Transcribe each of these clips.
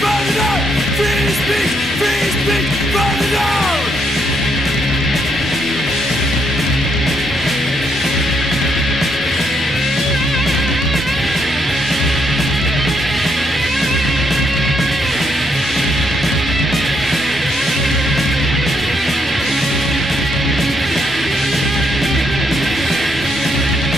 the night. Free speech, free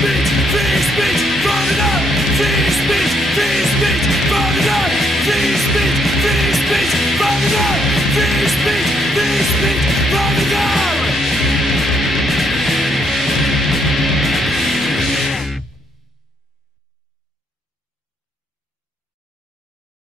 speech, free speech the night. Free speech, free speech the night. Free speech, free speech the night. Free speech, free speech the night.